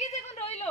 বাকি যেগুন রইল।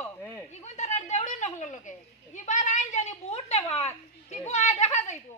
ইগুন তার আর দেউড়ি নহল লগে এবার আইন জানি বুট নেবার কিগু আয় দেখা যাইবো।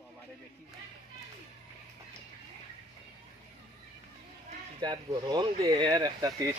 বাবারে দেখি। যাত গরম দেহের একটা তীর।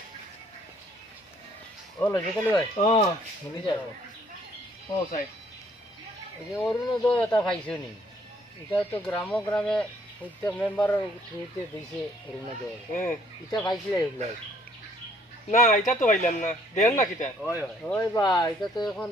ও লজিক্যালি ভাই? ও। শুনি যাব। ও চাই এই যে অরুণোদয় এটা পাইছো নি? এটা তো গ্রাম গ্রামে প্রত্যেক মেম্বারের থ্রুতে দিছে অরুণোদয় এটা পাইছিলে এগুলো না এটা তো পাইলাম না। দেন না কিটা। হয় হয় ওই বা এটা তো এখন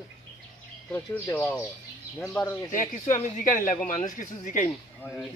প্রচুর দেওয়া হয়। মেম্বারের কিছু আমি জিকাই লাগো মানুষ কিছু জিকাই।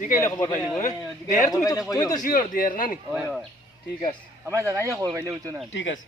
জিকাইলে খবর পাইলিব হ্যাঁ? জিকাইলে তুমি তো তুমি তো শিওর দেহের না নি? হয় হয় ঠিক আছে। আমার জানাই খবর পাইলে হইতো না। ঠিক আছে।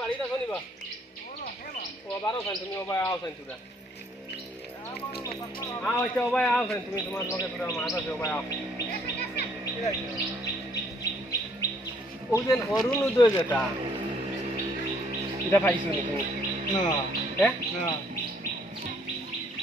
বাড়ি শুনিবা। ও বারো খান তুমি ওবাই আও খান তুদা আও আও খান তুমি তোমার লগে তোরা মাছ আছে ওবাই আও। ও যেন অরুণোদয় যেটা এটা পাইছো নি তুমি না। হ্যাঁ না।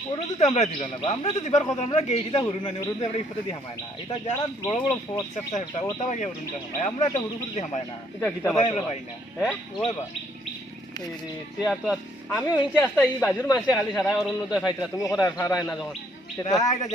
ওরা তো আমরা দিল না আমরা তো দিবার কথা আমরা গেইটিটা হুরু না হুরু আমরা ইফতে দি হামায় না। এটা যারা বড় বড় ফোর্ট সেপ্টা হেপ্টা ওটা বাকি হুরু না হামায় আমরা এটা হুরু ফুরু দি হামায় না। এটা ওটা আমরা পাই না। হ্যাঁ ওই বা এই রে তে আর তো আমিও ইনচে আসতা এই বাজুর মানুষে খালি সারা অরুণোদয় ফাইতরা তুমি কথা সারায় না যখন। এটা এটা।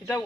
এটা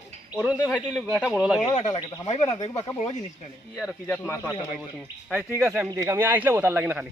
ঠিক আছে আমি দেখি আমি আইসলে ওটার লাগে না খালি।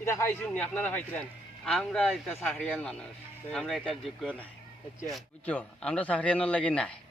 এটা আপনারা খাইছিলেন? আমরা এটা চাকরিয়ান মানুষ আমরা এটার যোগ্য নাই। আচ্ছা। বুঝছ আমরা চাকরিয়ানোর লাগি নাই।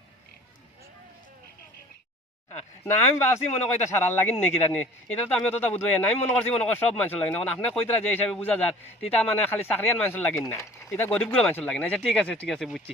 না আমি ভাবছি মনে করি সারার লাগিন নাকি জানি। এটা তো আমি অতটা বুঝবই না আমি মনে করছি মনে করি সব মানুষের লাগিন। এখন আপনি কইতরা যে হিসাবে বুঝা যার এটা মানে খালি চাকরিয়ান মানুষের লাগিন না। এটা গরিবগুলো মানুষের লাগিন আচ্ছা ঠিক আছে ঠিক আছে বুঝছি।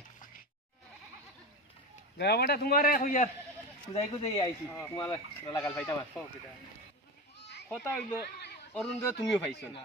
গাবাটা তোমারে কই আর বুঝাই কুদাই আইছি। তোমার লাগাল পাইতাম আর কথা হইল অরুণোদয় তুমিও পাইছো না?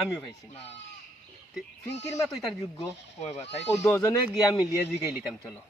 আমিও পাইছি না। পিঙ্কির মা তো এটার যোগ্য। ও দুজনে গিয়া মিলিয়ে জিকাই লিতাম চলো।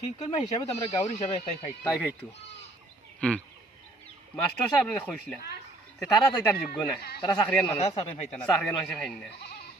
ফিঙ্কল মা হিসাবে তো আমরা গাউর হিসাবে তাই ফাইট তাই হুম মাস্টার সাহেব কইছিলাম তে তারা তো এটার যোগ্য না তারা চাকরিয়ান মানুষ চাকরিয়ান মানুষে ফাইন না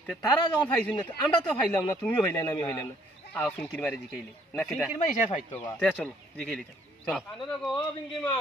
তে তারা যখন ফাইছেন না আমরা তো ফাইলাম না তুমিও ফাইলে না আমি ফাইলাম না। আও পিঙ্কির মারে জিকাইলি। না কিটা ফিঙ্কল মা হিসাবে ফাইতো বা তে চলো জিকাইলি চলো। আনন্দ গো পিঙ্কির মা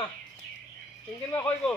পিঙ্কির মা কই গো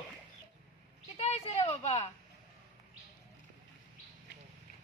কিতা হইছে রে বাবা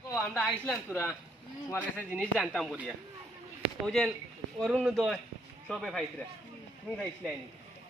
ও আমরা আইছিলাম তোরা তোমার কাছে জিনিস জানতাম বলিয়া ওই যে অরুণোদয় সবে ফাইছিলা তুমি ফাইছিলে নি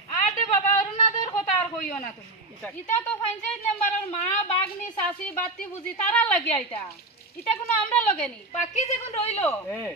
আরে বাবা অরুণাদয়ের কথা আর কইও না তুমি। ইতা- ইটা তো পঞ্চায়েত মেম্বারের মা বাগনি শাশি বাতি বুঝি তারা লাগিয়া ইটা ইটা কোনো আমরা লগে নি। বাকি যেগুন রইল।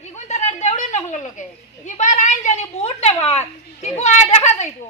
ইগুন তার আর দেউড়ি নহল লগে। এবার আইন জানি বুট আয় দেখা যাইবো।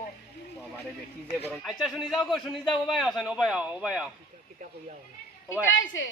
বাবারে যে গরম। আচ্ছা শুনি যাও গো শুনি যাও ওবাই আছেন ওবাই আও ওবাই আও। কিতা হইছে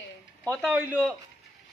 কথা হইল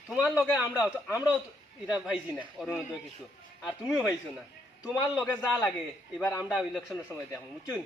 তোমার লগে আমরাও তো আমরাও এটা ভাইছি না অরুণোদয় কিছু। আর তুমিও ভাইছো না। তোমার লগে যা লাগে এবার আমরা ইলেকশনের সময় দেখো বুঝছ নি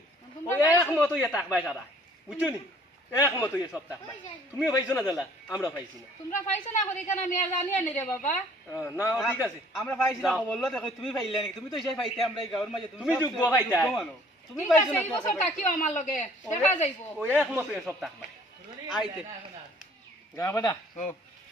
ওই একমত হইয়া তাকবাই তারা বুঝছ নি একমত হইয়া সব তাকবাই তুমিও ভাইছো না দাদা? আমরা ভাইছি না। তোমরা পাইছো না করি কেন আমি আর জানি নি রে বাবা? না ঠিক আছে। আমরা পাইছি না বলল দেখো তুমি পাইলে নাকি? তুমি তো হিসাবে ফাইতে আমরা এই গাউর মাঝে তুমি যোগ্য ফাইতা। তুমি পাইছো না এই বছর থাকিও আমার লগে দেখা যাইবো। ওই একমত হইয়া সব তাকবাই আইতে। গা বেটা ও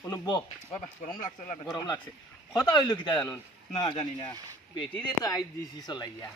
অনুব বাবা গরম লাগছে লাগছে। গরম লাগছে। কথা হইল কিতা জানুন না জানি না। বেটি রে তো আই দিছি চলাইয়া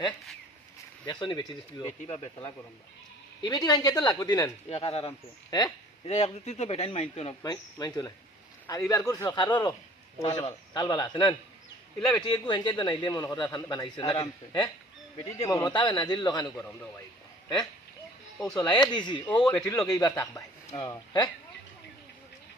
হ্যাঁ দেখছ নি বেটি দিছি বেটি বা বেতলা গরম বা। এই বেটি ভাঙকে তো লাগবো দিনান? ইয়াকার আরামছে হ্যাঁ এটা এক দুটি তো বেটাইন মাইনতো না মাই মাইতো না আর এবার করছ সরকারেরও তালবালা। আছে না ইলা বেটি একটু হেঞ্চাই বানাইলে মনে করে বানাইছে না। হ্যাঁ বেটি দিয়ে মমতা বেনাজির লগানো গরম দ ভাই। হ্যাঁ ও চলাইয়ে দিছি। ও বেটির লগে এবার তাক ভাই হ্যাঁ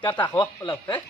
তাক ওলাও। হ্যাঁ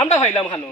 আমরা ভাইলাম খানো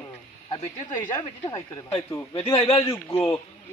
আর বেটি তো হিসাবে বেটি ফাইট করে হয়তো বেটি ভাইবার যোগ্য।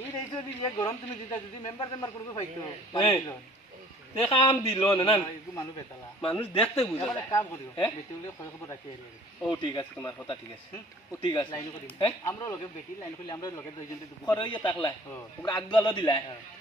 এই রাইছো দি যে গরম তুমি দিতা যদি মেম্বার টেম্বার করবে ফাইতো। তে কাম দিল না বেতালা মানুষ দেখতে বুঝা কাম করিও? বেটি বলে খয় খবর রাখি ও ঠিক আছে তোমার কথা ঠিক আছে। ও ঠিক আছে। লাইন হ্যাঁ আমরা লগে বেটি লাইন করলে আমরা লগে দুইজন ইয়ে তাকলা তোমরা আগদল দিলা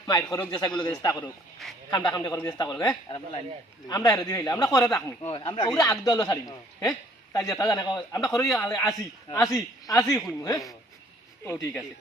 মাইর করুক চেষ্টা করলে চেষ্টা করুক। খামটা খামটা করুক চেষ্টা করুক হ্যাঁ আমরা হেরে দিয়ে আমরা করে থাকব ওরা আগদল ছাড়িব হ্যাঁ। তাই যেটা জানে আমরা করে আসি আসি আসি শুনব হ্যাঁ। ও ঠিক আছে।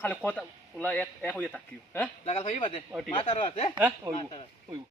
খালি কথা ওলা এক এক হয়ে থাকিও হ্যাঁ লাগাল ভাই বাদে ও, ঠিক আছে। হ্যাঁ ওইব ওইব